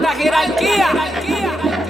la jerarquía.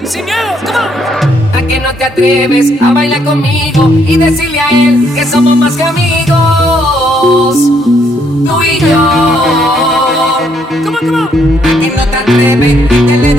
Sin miedo, come on. ¿A que no te atreves a bailar conmigo y decirle a él que somos más que amigos? Tú y yo. Come on, come on. ¿A que no te atreves a que le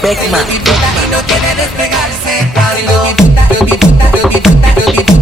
Beckman. No quiere despegarse.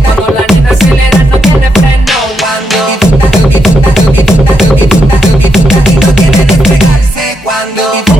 Cuando la nena no Cuando.